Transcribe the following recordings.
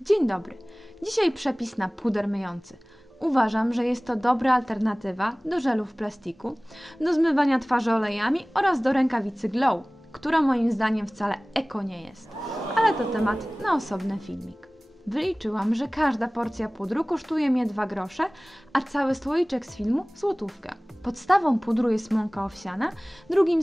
Dzień dobry. Dzisiaj przepis na puder myjący. Uważam, że jest to dobra alternatywa do żelu w plastiku, do zmywania twarzy olejami oraz do rękawicy Glow, która moim zdaniem wcale eko nie jest. Ale to temat na osobny filmik. Wyliczyłam, że każda porcja pudru kosztuje mnie 2 grosze, a cały słoiczek z filmu złotówkę. Podstawą pudru jest mąka owsiana, drugim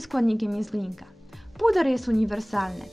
składnikiem jest glinka. Puder jest uniwersalny.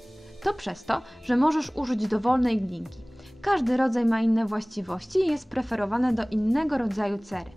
To przez to, że możesz użyć dowolnej glinki. Każdy rodzaj ma inne właściwości i jest preferowany do innego rodzaju cery.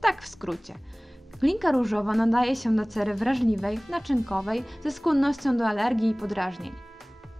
Tak w skrócie. Glinka różowa nadaje się do cery wrażliwej, naczynkowej, ze skłonnością do alergii i podrażnień.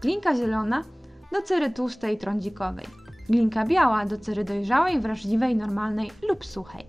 Glinka zielona do cery tłustej i trądzikowej. Glinka biała do cery dojrzałej, wrażliwej, normalnej lub suchej.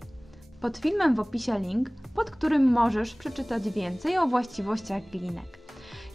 Pod filmem w opisie link, pod którym możesz przeczytać więcej o właściwościach glinek.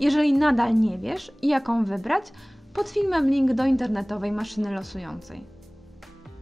Jeżeli nadal nie wiesz, jaką wybrać, pod filmem link do internetowej maszyny losującej.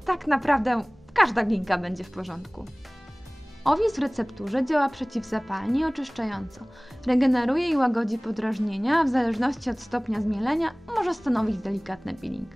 Tak naprawdę każda glinka będzie w porządku. Owiec w recepturze działa przeciwzapalnie i oczyszczająco. Regeneruje i łagodzi podrażnienia, a w zależności od stopnia zmielenia może stanowić delikatny peeling.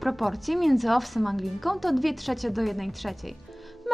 Proporcje między owsem a glinką to 2 trzecie do 1 trzeciej.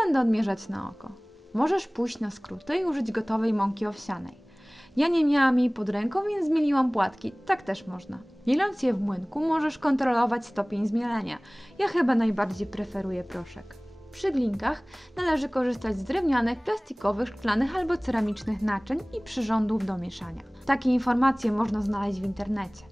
Będę odmierzać na oko. Możesz pójść na skróty i użyć gotowej mąki owsianej. Ja nie miałam jej pod ręką, więc zmieliłam płatki. Tak też można. Mieląc je w młynku, możesz kontrolować stopień zmielenia. Ja chyba najbardziej preferuję proszek. Przy glinkach należy korzystać z drewnianych, plastikowych, szklanych albo ceramicznych naczyń i przyrządów do mieszania. Takie informacje można znaleźć w internecie.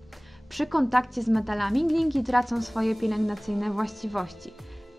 Przy kontakcie z metalami glinki tracą swoje pielęgnacyjne właściwości.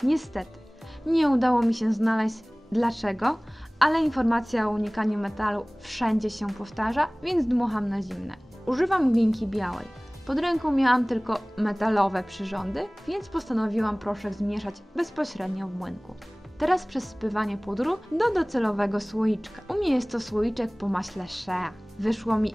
Niestety, nie udało mi się znaleźć dlaczego, ale informacja o unikaniu metalu wszędzie się powtarza, więc dmucham na zimne. Używam glinki białej. Pod ręką miałam tylko metalowe przyrządy, więc postanowiłam proszek zmieszać bezpośrednio w młynku. Teraz przez spywanie pudru do docelowego słoiczka. U mnie jest to słoiczek po maśle Shea. Wyszło mi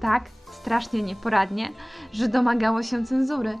tak strasznie nieporadnie, że domagało się cenzury.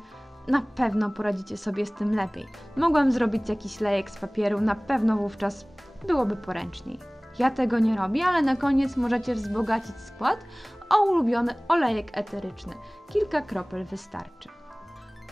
Na pewno poradzicie sobie z tym lepiej. Mogłam zrobić jakiś lejek z papieru, na pewno wówczas byłoby poręczniej. Ja tego nie robię, ale na koniec możecie wzbogacić skład o ulubiony olejek eteryczny. Kilka kropel wystarczy.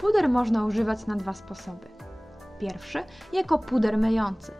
Puder można używać na dwa sposoby. Pierwszy jako puder myjący.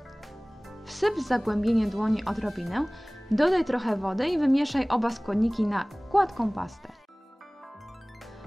Wsyp w zagłębienie dłoni odrobinę, dodaj trochę wody i wymieszaj oba składniki na gładką pastę.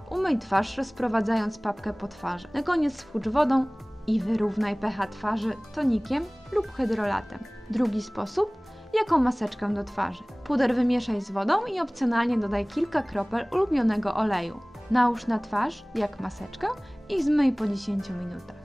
Umyj twarz rozprowadzając papkę po twarzy. Na koniec spłucz wodą i wyrównaj pH twarzy tonikiem lub hydrolatem. Drugi sposób jako maseczkę do twarzy. Puder wymieszaj z wodą i opcjonalnie dodaj kilka kropel ulubionego oleju. Nałóż na twarz jak maseczkę i zmyj po 10 minutach.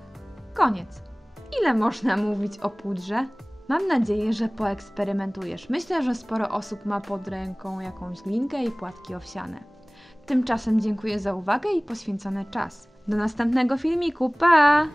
Koniec. Ile można mówić o pudrze? Mam nadzieję, że poeksperymentujesz. Myślę, że sporo osób ma pod ręką jakąś glinkę i płatki owsiane. Tymczasem dziękuję za uwagę i poświęcony czas. Do następnego filmiku, pa!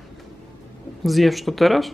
Zjesz to teraz?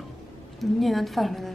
Nie, na twarz będę